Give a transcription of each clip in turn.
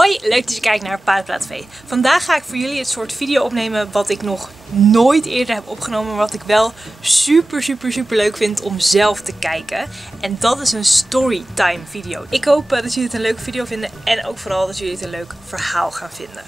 Hoi, leuk dat je kijkt naar Paardpraat V. Vandaag ga ik voor jullie het soort video opnemen wat ik nog nooit eerder heb opgenomen, maar wat ik wel super super super leuk vind om zelf te kijken. En dat is een storytime video. Ik hoop eh, dat jullie het een leuke video vinden en ook vooral dat jullie het een leuk verhaal gaan vinden.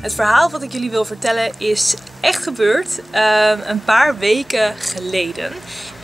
Het verhaal wat ik jullie wil vertellen is echt gebeurd ehm, een paar weken geleden.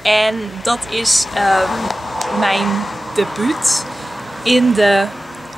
En dat is ehm, mijn debuut in de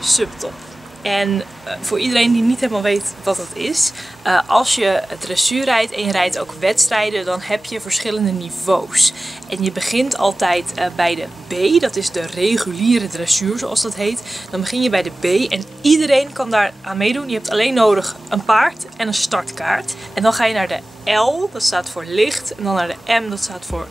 subtop. En eh, voor iedereen die niet helemaal weet wat dat is, uh, als je dressuur rijdt en je rijdt ook wedstrijden, dan heb je verschillende niveaus. En je begint altijd uh, bij de B, dat is de reguliere dressuur zoals dat heet. Dan begin je bij de B en iedereen kan daar aan meedoen. Je hebt alleen nodig een paard en een startkaart. En dan ga je naar de L, dat staat voor licht. En dan naar de M, dat staat voor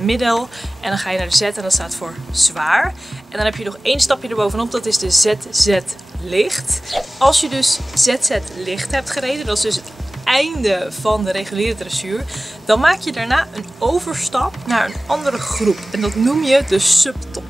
middel. En dan ga je naar de Z en dat staat voor zwaar. En dan heb je nog één stapje erbovenop, dat is de ZZ licht. Als je dus ZZ licht hebt gereden, dat is dus het einde van de reguliere dressuur, dan maak je daarna een overstap naar een andere groep. En dat noem je de subtop.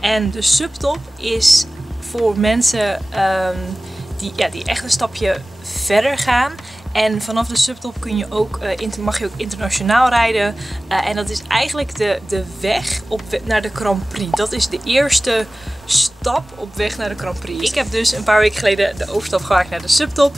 En de subtop is voor mensen um, die, ja, die echt een stapje verder gaan. En vanaf de subtop kun je ook, uh, mag je ook internationaal rijden. Uh, en dat is eigenlijk de, de weg op, naar de Grand Prix. Dat is de eerste stap op weg naar de Grand Prix. Ik heb dus een paar weken geleden de overstap gemaakt naar de subtop.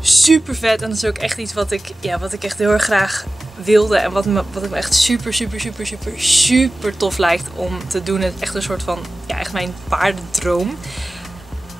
Super vet en dat is ook echt iets wat ik, ja, wat ik echt heel erg graag wilde. En wat me, wat me echt super, super, super, super, super tof lijkt om te doen. Het is echt een soort van, ja, echt mijn paardendroom.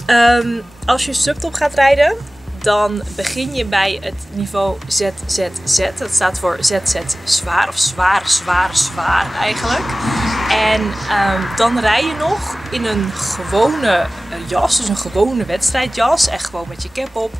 Um, als je subtop gaat rijden, dan begin je bij het niveau ZZZ. Dat staat voor ZZ zwaar of zwaar, zwaar, zwaar eigenlijk. En um, dan rij je nog in een gewone uh, jas, dus een gewone wedstrijdjas. Echt gewoon met je cap op.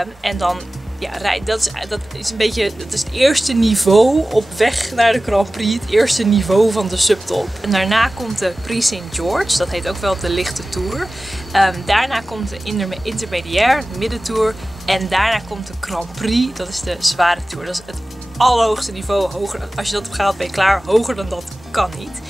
Um, en dan ja, dat, is, dat is een beetje dat is het eerste niveau op weg naar de Grand Prix. Het eerste niveau van de subtop. En daarna komt de Prix St. George. Dat heet ook wel de lichte tour. Um, daarna komt de intermediair, de middentour. En daarna komt de Grand Prix. Dat is de zware tour. Dat is het allerhoogste niveau. Hoger, als je dat gehaald ben je klaar. Hoger dan dat kan niet.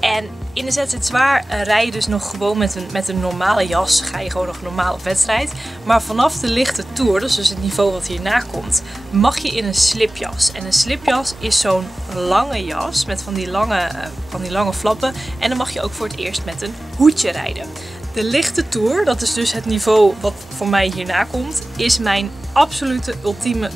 En in de ZZ Zwaar uh, rij je dus nog gewoon met een, met een normale jas. Ga je gewoon nog normaal op wedstrijd. Maar vanaf de lichte tour, dus het niveau wat hierna komt, mag je in een slipjas. En een slipjas is zo'n lange jas met van die lange, uh, van die lange flappen. En dan mag je ook voor het eerst met een hoedje rijden. De lichte tour, dat is dus het niveau wat voor mij hierna komt, is mijn absolute ultieme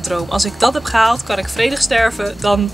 droom. Als ik dat heb gehaald, kan ik vredig sterven. Dan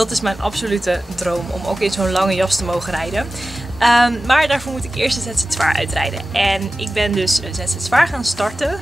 dat is mijn absolute droom om ook in zo'n lange jas te mogen rijden. Um, maar daarvoor moet ik eerst de ZZ Zwaar uitrijden. En ik ben dus ZZ Zwaar gaan starten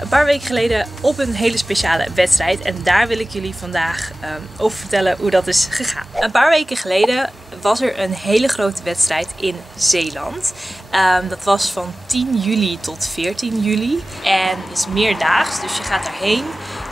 een paar weken geleden op een hele speciale wedstrijd. En daar wil ik jullie vandaag um, over vertellen hoe dat is gegaan. Een paar weken geleden was er een hele grote wedstrijd in Zeeland. Um, dat was van 10 juli tot 14 juli. En is meerdaags, dus je gaat daarheen.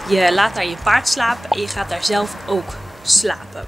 Je laat daar je paard slapen en je gaat daar zelf ook slapen.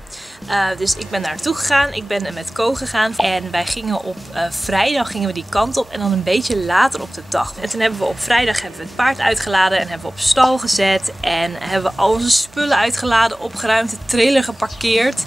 Uh, dus ik ben naartoe gegaan. Ik ben met Co gegaan. En wij gingen op uh, vrijdag gingen we die kant op. En dan een beetje later op de dag. En toen hebben we op vrijdag hebben we het paard uitgeladen. En hebben we op stal gezet. En hebben we al onze spullen uitgeladen, opgeruimd, de trailer geparkeerd.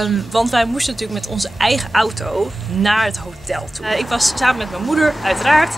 Um, want wij moesten natuurlijk met onze eigen auto naar het hotel toe. Uh, ik was samen met mijn moeder, uiteraard.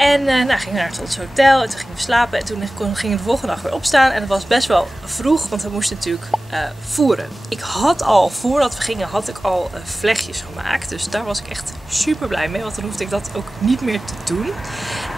En uh, nou, gingen we naar het hotel en toen gingen we slapen. En toen gingen we de volgende dag weer opstaan. En het was best wel vroeg, want we moesten natuurlijk uh, voeren. Ik had al, voordat we gingen, had ik al uh, vlechtjes gemaakt. Dus daar was ik echt super blij mee, want dan hoefde ik dat ook niet meer te doen.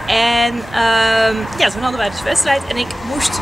En um, ja, toen hadden wij dus wedstrijd en ik moest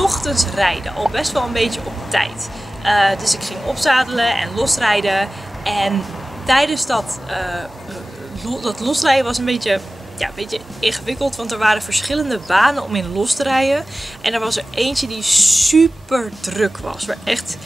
ochtends rijden. Al best wel een beetje op tijd. dus ik ging opzadelen en losrijden. En tijdens dat, dat losrijden was een beetje ja, een beetje ingewikkeld, want er waren verschillende banen om in los te rijden. En er was er eentje die super druk was, waar echt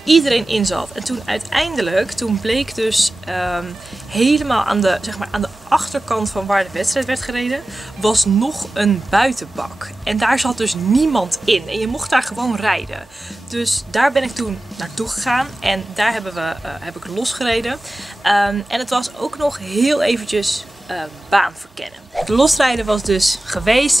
iedereen in zat. En toen uiteindelijk, toen bleek dus um, helemaal aan de, zeg maar, aan de achterkant van waar de wedstrijd werd gereden, was nog een buitenbak. En daar zat dus niemand in. En je mocht daar gewoon rijden. Dus daar ben ik toen naartoe gegaan. En daar hebben we, uh, heb ik losgereden. Um, en het was ook nog heel eventjes uh, baan verkennen. De losrijden was dus geweest.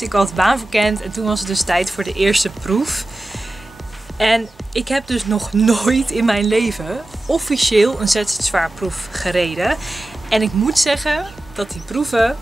Ik had baan verkend. En toen was het dus tijd voor de eerste proef. En ik heb dus nog nooit in mijn leven officieel een ZZ proef gereden. En ik moet zeggen dat die proeven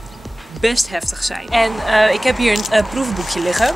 best heftig zijn. En uh, ik heb hier een uh, proevenboekje liggen.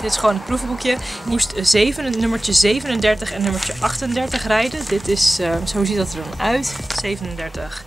Dit is gewoon een proevenboekje. Ik moest 7, nummertje 37 en nummertje 38 rijden. Dit is, zo ziet dat er dan uit. 37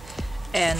en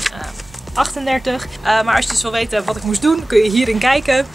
38. maar als je dus wil weten wat ik moest doen, kun je hierin kijken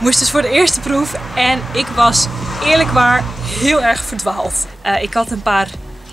moest dus voor de eerste proef en ik was eerlijk waar heel erg verdwaald. Uh, ik had een paar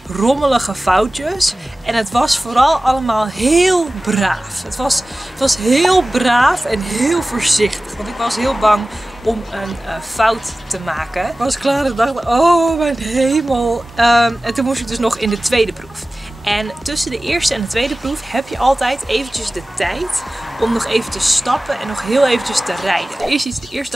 rommelige foutjes en het was vooral allemaal heel braaf. Het was, het was heel braaf en heel voorzichtig, want ik was heel bang om een uh, fout te maken. Ik was klaar en dacht, oh mijn hemel. Um, en toen moest ik dus nog in de tweede proef. En tussen de eerste en de tweede proef heb je altijd eventjes de tijd om nog even te stappen en nog heel eventjes te rijden. De eerste, iets, de eerste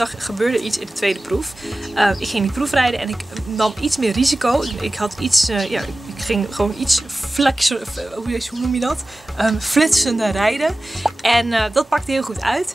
dag gebeurde iets in de tweede proef. Uh, ik ging die proef rijden en ik nam iets meer risico. Ik had iets, uh, ja, ik ging gewoon iets flexen, hoe noem je dat? Um, flitsender rijden. En uh, dat pakte heel goed uit.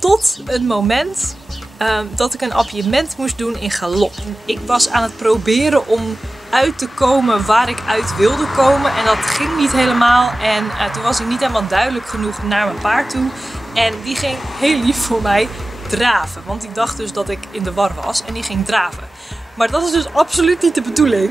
Tot het moment um, dat ik een appiëment moest doen in galop. Ik was aan het proberen om uit te komen waar ik uit wilde komen. En dat ging niet helemaal. En uh, toen was ik niet helemaal duidelijk genoeg naar mijn paard toe. En die ging heel lief voor mij draven. Want ik dacht dus dat ik in de war was. En die ging draven. Maar dat is dus absoluut niet de bedoeling.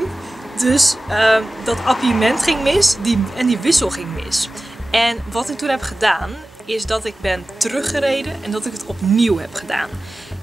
Dus uh, dat appiëment ging mis die, en die wissel ging mis. En wat ik toen heb gedaan, is dat ik ben teruggereden en dat ik het opnieuw heb gedaan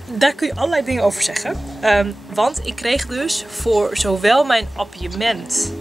daar kun je allerlei dingen over zeggen. Ehm, want ik kreeg dus voor zowel mijn appiëment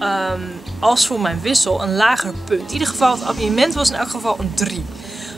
um, als voor mijn wissel een lager punt. In ieder geval, het appiëment was in elk geval een 3.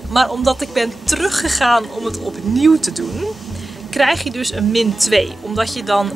Maar omdat ik ben teruggegaan om het opnieuw te doen, krijg je dus een min 2. Omdat je dan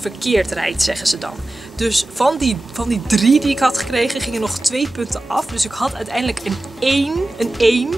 verkeerd rijdt, zeggen ze dan. Dus van die, van die 3 die ik had gekregen, gingen nog 2 punten af. Dus ik had uiteindelijk een 1, een 1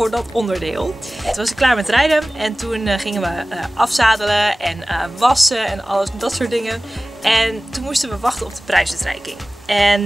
voor dat onderdeel. Toen was ik klaar met rijden en toen uh, gingen we uh, afzadelen en uh, wassen en alles, dat soort dingen. En toen moesten we wachten op de prijsuitreiking. En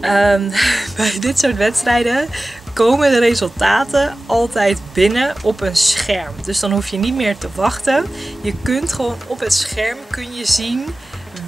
um, bij dit soort wedstrijden komen de resultaten altijd binnen op een scherm. Dus dan hoef je niet meer te wachten. Je kunt gewoon op het scherm kun je zien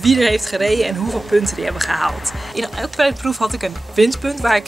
wie er heeft gereden en hoeveel punten die hebben gehaald. In elke proef had ik een winstpunt waar ik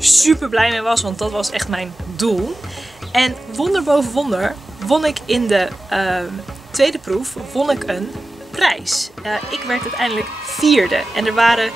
super blij mee was, want dat was echt mijn doel. En wonder boven wonder won ik in de ehm, tweede proef won ik een prijs. Uh, ik werd uiteindelijk vierde en er waren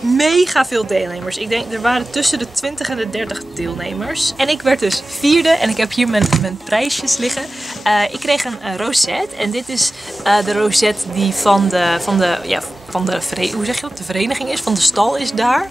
mega veel deelnemers. Ik denk er waren tussen de 20 en de 30 deelnemers. En ik werd dus vierde en ik heb hier mijn, mijn prijsjes liggen. Uh, ik kreeg een, een rosette en dit is uh, de rosette die van de, van de, ja, van de, hoe zeg je dat? de vereniging is, van de stal is daar.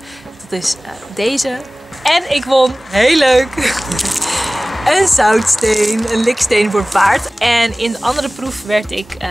Dat is uh, deze. En ik won, heel leuk, een zoutsteen, een liksteen voor paard. En in de andere proef werd ik uh,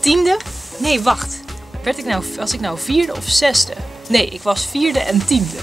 tiende. Nee, wacht. Werd ik nou, was ik nou vierde of zesde? Nee, ik was vierde en tiende.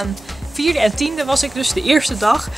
Um, vierde en tiende was ik dus de eerste dag.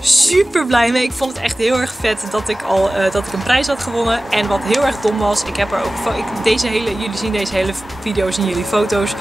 Super blij mee. Ik vond het echt heel erg vet dat ik al uh, dat ik een prijs had gewonnen. En wat heel erg dom was, ik heb er ook ik, deze hele, jullie zien deze hele video's en jullie foto's.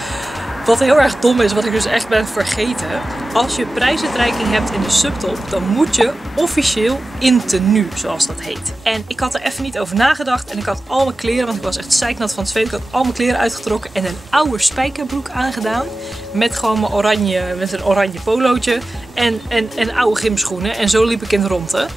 Wat heel erg dom is, wat ik dus echt ben vergeten. Als je prijsuitreiking hebt in de subtop, dan moet je officieel in tenue, zoals dat heet. En ik had er even niet over nagedacht en ik had al mijn kleren, want ik was echt zeiknat van het zweet. Ik had al mijn kleren uitgetrokken en een oude spijkerbroek aangedaan. Met gewoon mijn oranje, met een oranje polootje en, en, en oude gymschoenen. En zo liep ik in de ronde.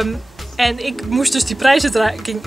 Um, en ik moest dus die,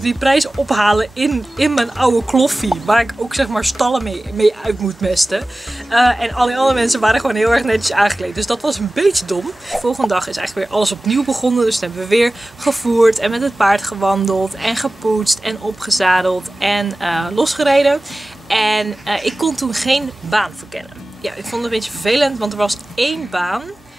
die prijs ophalen in, in mijn oude kloffie. Waar ik ook zeg maar stallen mee, mee uit moet mesten. Uh, en alle andere mensen waren gewoon heel erg netjes aangekleed. Dus dat was een beetje dom. De volgende dag is eigenlijk weer alles opnieuw begonnen. Dus dan hebben we weer gevoerd en met het paard gewandeld. En gepoetst en opgezadeld en uh, losgereden. En uh, ik kon toen geen baan verkennen. Ja, ik vond het een beetje vervelend, want er was één baan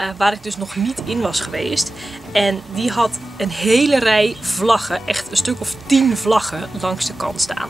uh, waar ik dus nog niet in was geweest. En die had een hele rij vlaggen, echt een stuk of tien vlaggen langs de kant staan.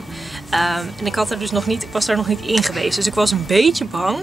Um, en ik, had er dus nog niet, ik was daar nog niet in geweest. Dus ik was een beetje bang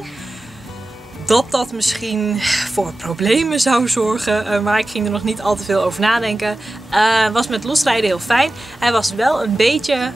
dat dat misschien voor problemen zou zorgen. Uh, maar ik ging er nog niet al te veel over nadenken. Uh, was met losrijden heel fijn. Hij was wel een beetje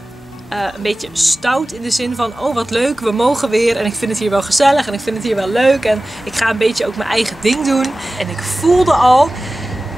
uh, een beetje stout in de zin van, oh wat leuk, we mogen weer en ik vind het hier wel gezellig en ik vind het hier wel leuk en ik ga een beetje ook mijn eigen ding doen. En ik voelde al,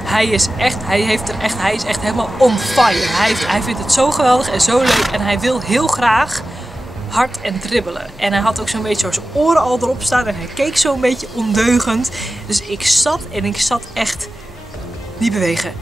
hij is echt, hij heeft er echt, hij is echt helemaal on fire. Hij, hij vindt het zo geweldig en zo leuk en hij wil heel graag hard en dribbelen. En hij had ook zo'n beetje zijn oren al erop staan en hij keek zo'n beetje ondeugend. Dus ik zat en ik zat echt niet bewegen,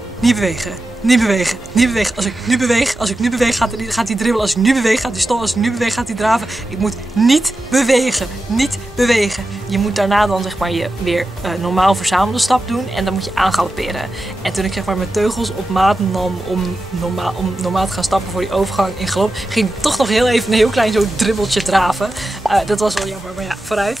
niet bewegen, niet bewegen, niet bewegen. Als ik nu beweeg, als ik nu beweeg gaat, gaat hij dribbelen. Als ik nu beweeg gaat hij stoppen. Als ik nu beweeg gaat hij draven. Ik moet niet bewegen, niet bewegen. Je moet daarna dan zeg maar je weer uh, normaal verzamelde stap doen en dan moet je aangalopperen. En toen ik zeg maar mijn teugels op maat nam om normaal, om normaal te gaan stappen voor die overgang in galop, ging ik toch nog heel even een heel klein zo dribbeltje draven. Uh, dat was wel jammer, maar ja, vooruit.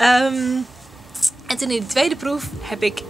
Um, en toen in de tweede proef heb ik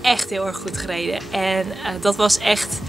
echt heel erg goed gereden. En uh, dat was echt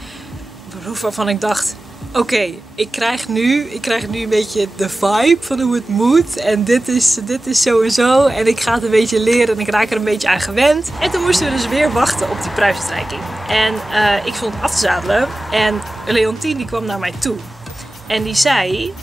een proef waarvan ik dacht, oké, ik krijg nu, ik krijg nu een beetje de vibe van hoe het moet. En dit is, dit is zo en ik ga het een beetje leren en ik raak er een beetje aan gewend. En toen moesten we dus weer wachten op die prijsuitreiking. En uh, ik stond af te zadelen en Leontien die kwam naar mij toe. En die zei,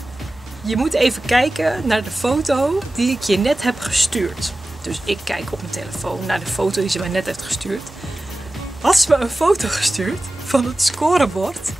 je moet even kijken naar de foto die ik je net heb gestuurd. Dus ik kijk op mijn telefoon naar de foto die ze mij net heeft gestuurd. Had ze me een foto gestuurd van het scorebord.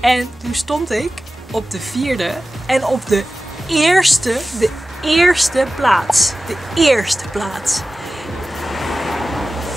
En toen stond ik op de vierde en op de eerste, de eerste plaats. De eerste plaats.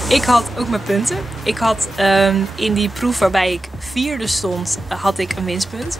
Ik had ook mijn punten. Ik had um, in die proef waarbij ik vierde stond, had ik een winstpunt.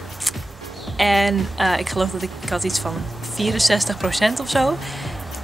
En uh, ik geloof dat ik, ik had iets van 64% of zo.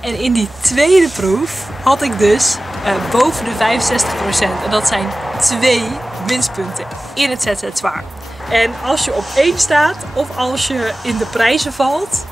En in die tweede proef had ik dus uh, boven de 65%. En dat zijn twee winstpunten in het ZZ zwaar. En als je op één staat of als je in de prijzen valt,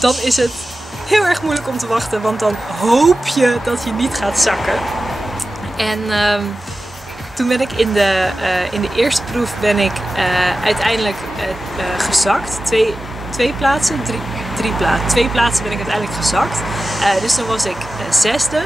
dan is het heel erg moeilijk om te wachten. Want dan hoop je dat je niet gaat zakken. En uh, toen ben ik in de, uh, in de eerste proef ben ik uh, uiteindelijk gezakt. Twee, twee plaatsen, drie, plaatsen. Twee plaatsen ben ik uiteindelijk gezakt. Uh, dus dan was ik uh, zesde.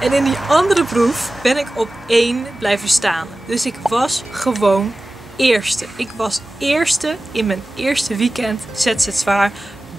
En in die andere proef ben ik op één blijven staan. Dus ik was gewoon eerste. Ik was eerste in mijn eerste weekend ZZ Zwaar.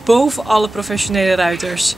Boven alle professionele ruiters.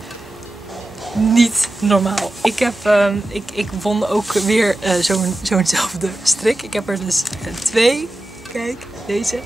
Niet normaal. Ik, heb, uh, ik, ik won ook weer uh, zo'n zo'nzelfde strik. Ik heb er dus twee. Kijk, deze.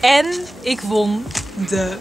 En ik won de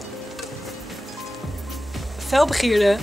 felbegeerde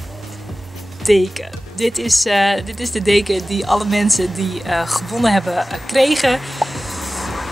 deken. Dit is, uh, dit is de deken die alle mensen die uh, gewonnen hebben uh, kregen.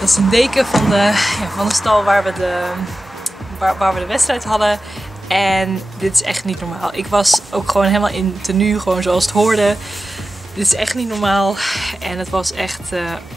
Dat is een deken van de, ja, van de stal waar we de, waar, waar we de wedstrijd hadden. En dit is echt niet normaal. Ik was ook gewoon helemaal in tenue, gewoon zoals het hoorde. Dit is echt niet normaal. En het was echt,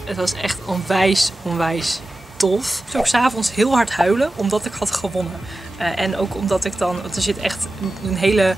het was echt onwijs, onwijs tof. Ik ook s'avonds heel hard huilen omdat ik had gewonnen. Uh, en ook omdat ik dan, er zit echt een, hele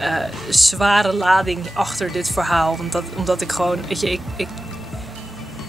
uh, zware lading achter dit verhaal. Want dat, omdat ik gewoon, weet je, ik, ik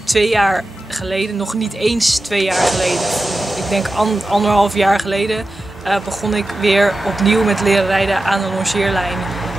twee jaar geleden, nog niet eens twee jaar geleden, ik denk an, anderhalf jaar geleden, uh, begon ik weer opnieuw met leren rijden aan de longeerlijn.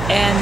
En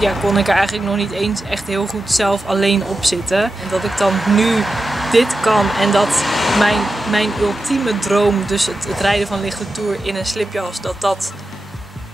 ja, kon ik er eigenlijk nog niet eens echt heel goed zelf alleen op zitten. En dat ik dan nu dit kan en dat mijn, mijn ultieme droom, dus het, het rijden van lichte tour in een slipjas, dat dat,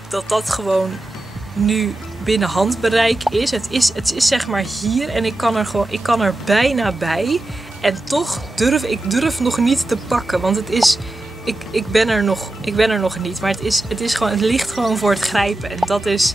dat dat gewoon nu binnen handbereik is. Het, is. het is zeg maar hier en ik kan er gewoon, ik kan er bijna bij. En toch durf ik durf nog niet te pakken, want het is, ik, ik, ben er nog, ik ben er nog niet. Maar het, is, het, is gewoon, het ligt gewoon voor het grijpen en dat is,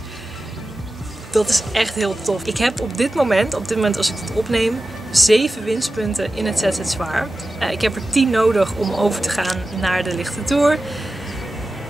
dat is echt heel tof. Ik heb op dit moment, op dit moment als ik het opneem, 7 winstpunten in het ZZ Zwaar. Uh, ik heb er 10 nodig om over te gaan naar de lichte tour.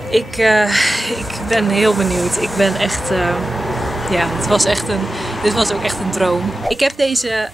Ik, uh, ik ben heel benieuwd. Ik ben echt. Uh, ja, het was echt een, dit was ook echt een droom. Ik heb deze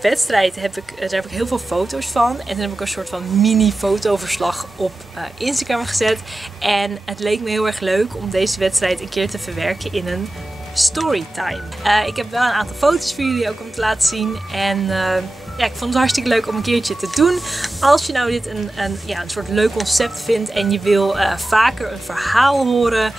wedstrijd, heb ik, daar heb ik heel veel foto's van. En toen heb ik een soort van mini fotoverslag op Instagram gezet. En het leek me heel erg leuk om deze wedstrijd een keer te verwerken in een storytime. Uh, ik heb wel een aantal foto's voor jullie ook om te laten zien. En uh, ja, ik vond het hartstikke leuk om een keertje te doen. Als je nou dit een, een, ja, een soort leuk concept vindt en je wil uh, vaker een verhaal horen.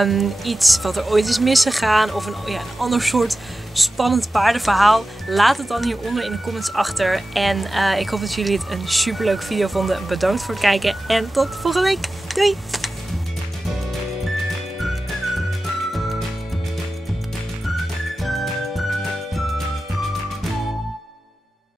Um, iets wat er ooit is misgegaan of een, ja, een ander soort spannend paardenverhaal. Laat het dan hieronder in de comments achter. En ik hoop dat jullie het een super leuke video vonden. Bedankt voor het kijken en tot volgende week. Doei!